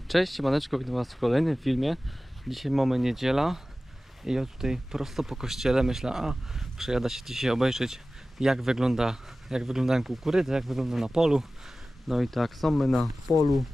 Cześć, Maneczko, witam Was w kolejnym filmie. Dzisiaj mamy niedziela i ja tutaj prosto po kościele myślę, a przejada się dzisiaj obejrzeć jak wygląda, jak wyglądają kukurydzy, jak wygląda na polu. No i tak, są my na polu.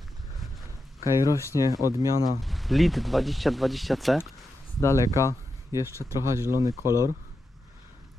Tutaj rośnie odmiana LID 2020C. Z daleka jeszcze trochę zielony kolor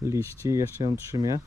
liści, jeszcze ją trzymię.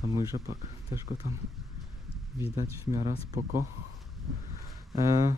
Tam mój rzepak, też go tam widać w miarę spoko. E,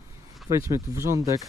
wejdźmy tu w rządek.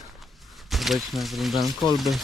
Zobaczmy jak wyglądają kolby.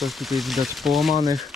Coś tutaj widać połamanych.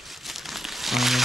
Ale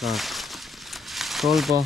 tak. Kolba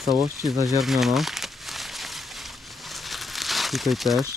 w całości zaziarniona. Tutaj też.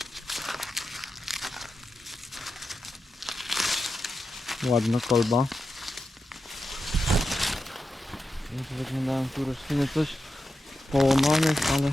Ładna kolba. Jak wyglądają tu rośliny coś połamanych, ale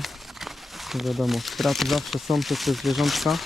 wiadomo, straty zawsze są przez te zwierzątka.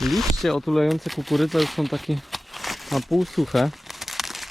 Liście otulające kukurydzę już są takie na pół suche,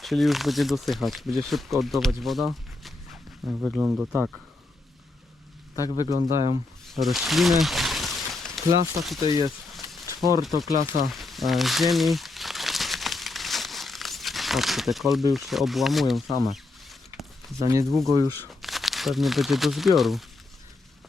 czyli już będzie dosychać. Będzie szybko oddawać woda. Jak wygląda tak. Tak wyglądają rośliny. Klasa tutaj jest czwarto klasa e, ziemi. Patrzcie, te kolby już się obłamują same. Za niedługo już pewnie będzie do zbioru.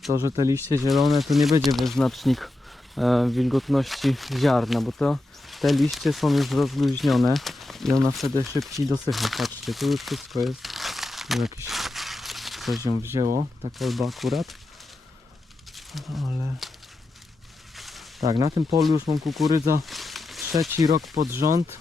To, że te liście zielone to nie będzie wyznacznik e, wilgotności ziarna, bo to, te liście są już rozluźnione i ona wtedy szybciej dosycha. Patrzcie, tu już wszystko jest. Tu jakieś coś ją wzięło, ta kolba akurat. Ale tak, na tym polu już mam kukurydza trzeci rok pod rząd.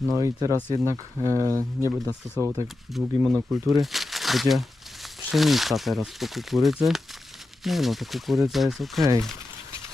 No i teraz jednak e, nie będę stosował tak długiej monokultury. Będzie pszenica teraz po kukurydzy. No no, ta kukurydza jest ok.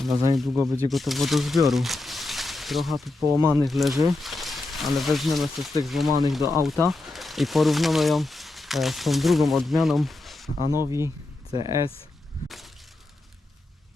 Ona za niedługo będzie gotowa do zbioru. Trochę tu połamanych leży, ale weźmiemy sobie z tych złamanych do auta i porównamy ją e, z tą drugą odmianą Anowi CS.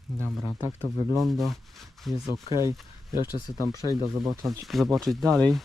Dobra, tak to wygląda. Jest ok. Jeszcze sobie tam przejdę zobaczyć, zobaczyć dalej.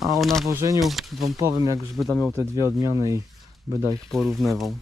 A o nawożeniu wąpowym, jak już będę miał te dwie odmiany i będę ich porównywał.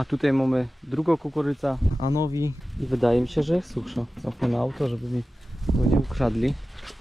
A tutaj mamy drugą kukurydzę Anowi i wydaje mi się, że jest. Cofnę na auto, żeby mi go nie ukradli.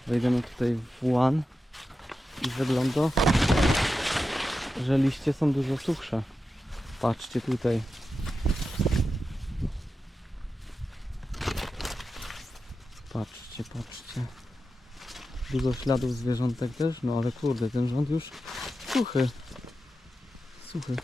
Wejdziemy tutaj w łan i wygląda, że liście są dużo suchsze. Patrzcie tutaj. Patrzcie, patrzcie. Dużo śladów zwierzątek też, no ale kurde, ten rząd już suchy. Suchy.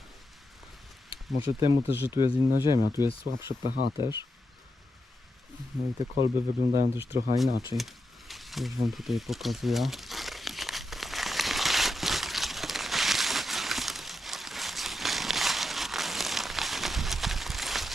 Może temu też, że tu jest inna ziemia, tu jest słabsze pH też. No i te kolby wyglądają też trochę inaczej. Już Wam tutaj pokazuję.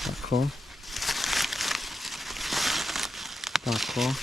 Tako. Tako.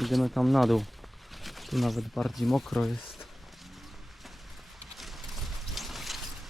Idziemy tam na dół. Tu nawet bardziej mokro jest.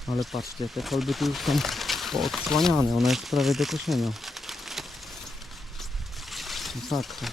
Ale patrzcie, te kolby tu już są poodsłaniane, one jest prawie do koszenia. Masakra.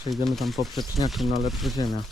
Przejdziemy tam poprzeczniakiem na lepsze ziemia.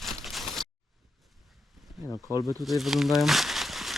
No, kolby tutaj wyglądają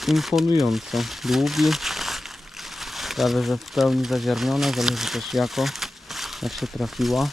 imponująco. Długi, prawie że w pełni zaziarnione, zależy też jako, jak się trafiła,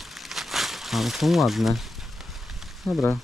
ale są ładne. Dobra,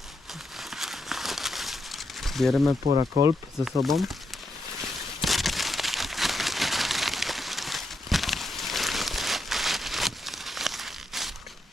Bierzemy pora kolb ze sobą.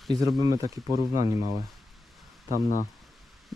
I zrobimy takie porównanie małe. Tam na,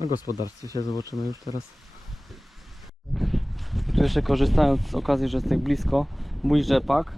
na gospodarstwie się zobaczymy już teraz. Tu jeszcze korzystając z okazji, że jest tak blisko, mój rzepak.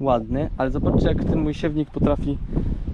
Ładny, ale zobaczcie jak ten mój siewnik potrafi,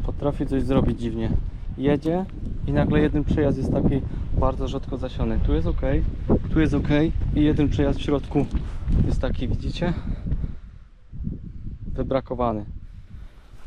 potrafi coś zrobić dziwnie. Jedzie i nagle jeden przejazd jest taki bardzo rzadko zasiany. Tu jest ok, tu jest ok i jeden przejazd w środku jest taki, widzicie? Wybrakowany.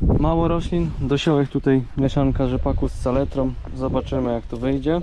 Mało roślin, dosiołek tutaj mieszanka rzepaku z saletrą. Zobaczymy jak to wyjdzie.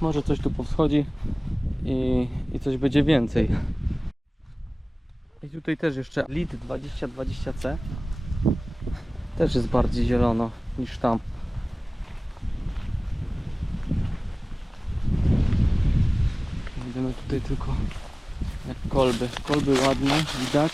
Może coś tu powschodzi i, i coś będzie więcej. I tutaj też jeszcze LID 2020C. Też jest bardziej zielono niż tam. Idziemy tutaj tylko jak kolby. Kolby ładne, widać.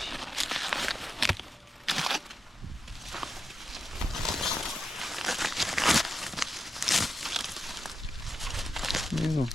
Nie no.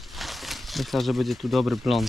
Myślę, że będzie tu dobry plon.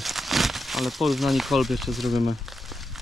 Ale porównanie kolby jeszcze zrobimy.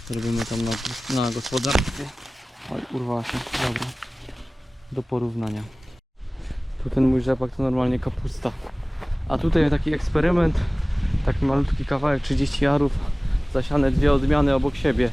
Zrobimy tam na, na gospodarstwie. Oj, urwała się. Dobra. Do porównania. Tu ten mój rzepak to normalnie kapusta. A tutaj taki eksperyment. Taki malutki kawałek 30 jarów. Zasiane dwie odmiany obok siebie.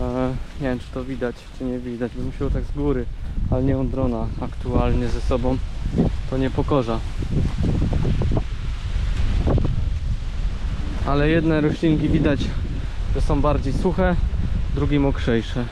Eee, nie wiem czy to widać, czy nie widać. Bym musiał tak z góry. Ale nie mam drona aktualnie ze sobą. To nie pokorza. ale jedne roślinki widać, że są bardziej suche, drugie mokrzejsze.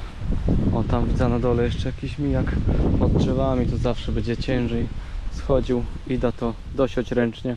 O, tam widzę na dole jeszcze jakiś mijak pod drzewami, to zawsze będzie ciężej schodził i da to dosiąść ręcznie.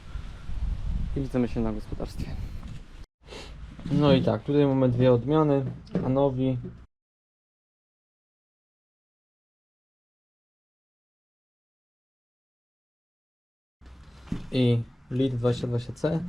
I widzimy się na gospodarstwie. No i tak, tutaj mamy dwie odmiany, Anowi. I Lead 2020C.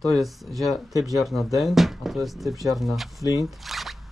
To jest typ ziarna Dent, a to jest typ ziarna Flint.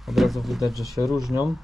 Od razu widać, że się różnią.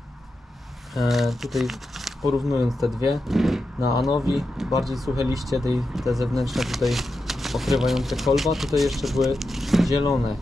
E, tutaj porównując te dwie, na Anowi bardziej suche liście, tej, te zewnętrzne tutaj pokrywające kolba, tutaj jeszcze były zielone.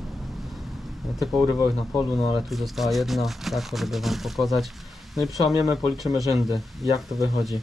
Te pourywał na polu, no ale tu została jedna, tak będę Wam pokazać. No i przełamiemy, policzymy rzędy, jak to wychodzi.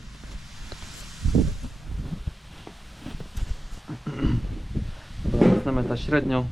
Wezmę ta średnią.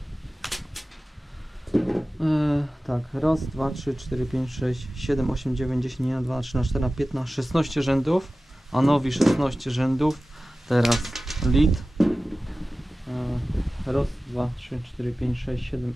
Yy, tak, raz, dwa, trzy, cztery, pięć, sześć, siedem, osiem, dziewięć, dziesięć, jeden, dwa, trzy, cztery, piętnaście, szesnaście rzędów. A nowi 16 rzędów. Teraz lead. Yy, raz, dwa, trzy, cztery, pięć, sześć, siedem,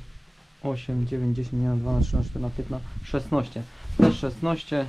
osiem, dziewięć, dziesięć, jeden, dwa, trzy, cztery, piętnaście, szesnaście. Też 16.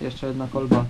Jeszcze jedna kolba.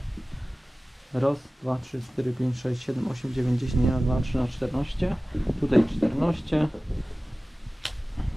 Raz, dwa, trzy, cztery, pięć, sześć, siedem, osiem, dziewięć, dziesięć, jeden, dwa, trzy, na 14. Tutaj 14.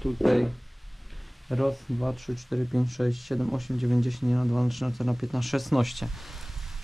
Tutaj raz, dwa, trzy, cztery, pięć, sześć, siedem, osiem, dziewięć, dziesięć, jeden, dwa, trzy, na 4, na 15, 16.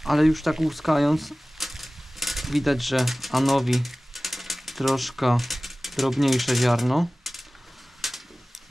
Ale już tak łuskając, widać, że Anowi troszkę drobniejsze ziarno.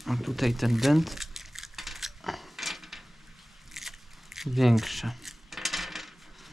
A tutaj ten dent większy.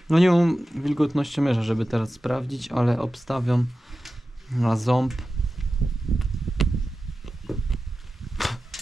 No nie mam wilgotnościomierza, żeby teraz sprawdzić, ale obstawiam na ząb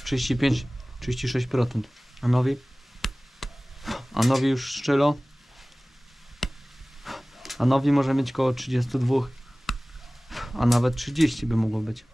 35, 36%. A nowi? A nowi już szczylo? A nowi może mieć koło 32, a nawet 30 by mogło być.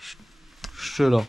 Sz- Szczylo.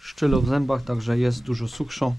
Szczylo w zębach, także jest dużo suchszą.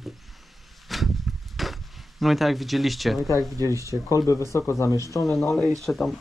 No i tak jak widzieliście. No i tak jak widzieliście, kolby wysoko zamieszczone, no ale jeszcze tam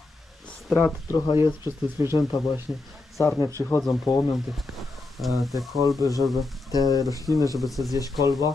strat trochę jest przez te zwierzęta właśnie. Sarny przychodzą, połomią te, e, te kolby, żeby te rośliny, żeby sobie zjeść kolba.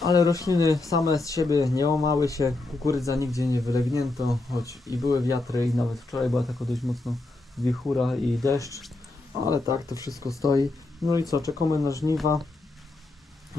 Ale rośliny same z siebie nie łamały się, kukurydza nigdzie nie wylegnięto, choć i były wiatry i nawet wczoraj była taka dość mocno wichura i deszcz, ale tak to wszystko stoi. No i co, czekamy na żniwa.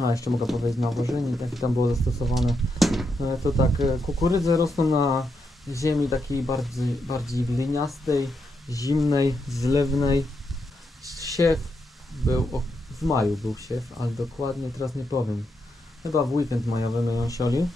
A jeszcze mogę powiedzieć na wożenie, jak tam było zastosowane. E, To tak, e, kukurydze rosną na ziemi takiej bardziej, bardziej gliniastej, zimnej, zlewnej. Siew był, w maju był siew, ale dokładnie teraz nie powiem. Chyba w weekend majowy ją siolił.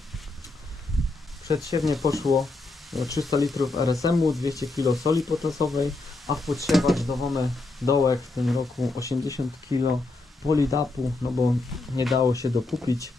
Przedsiewnie poszło e, 300 litrów RSM-u, 200 kg soli potasowej, a w podsiewacz dawamy dołek w tym roku 80 kg polidapu, no bo nie dało się dokupić,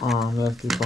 a miałem tylko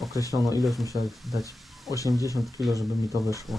określoną ilość, musiałem dać 80 kg, żeby mi to wyszło.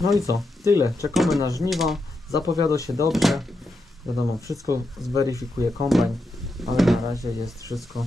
No i co? Tyle. Czekamy na żniwa. Zapowiada się dobrze. Wiadomo, wszystko zweryfikuje kombajn, ale na razie jest wszystko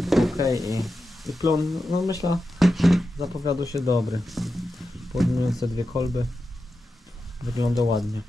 ok i, i plon, no myślę, zapowiada się dobry. Porównując dwie kolby, wygląda ładnie.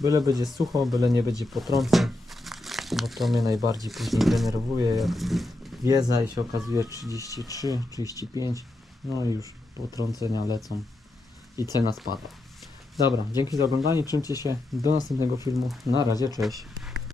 Byle będzie sucho, byle nie będzie potrąceń, bo to mnie najbardziej później denerwuje, jak wiedza i się okazuje 33, 35, no i już potrącenia lecą i cena spada. Dobra, dzięki za oglądanie, trzymcie się, do następnego filmu, na razie, cześć.